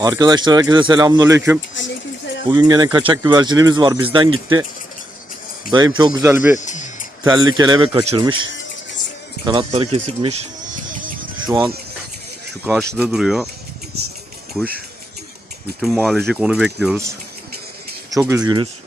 Arkadaşlar herkese selamünaleyküm. Aleykümselam. Bugün gene kaçak güvercinimiz var bizden gitti. Dayım çok güzel bir telli kelebek kaçırmış. Kanatları kesikmiş. Şu an şu karşıda duruyor. Kuş. Bütün mahallecik onu bekliyoruz. Çok üzgünüz.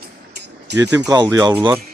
Yetim kaldı yavrular.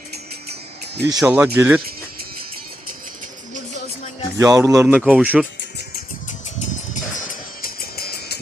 İnşallah gelir. Yavrularına kavuşur.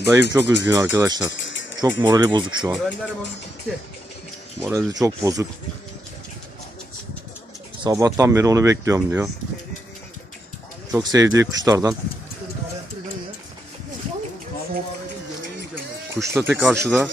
Dayım çok üzgün arkadaşlar. Çok morali bozuk şu an. Güvenler bozuk gitti. Morali çok bozuk. Sabahtan beri onu bekliyorum diyor. Çok sevdiği kuşlardan. Kuş da tek karşıda.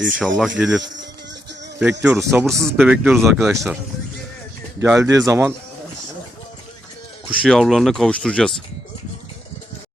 İnşallah gelir. Bekliyoruz. Sabırsızlıkla bekliyoruz arkadaşlar. Geldiği zaman kuşu yavrularına kavuşturacağız.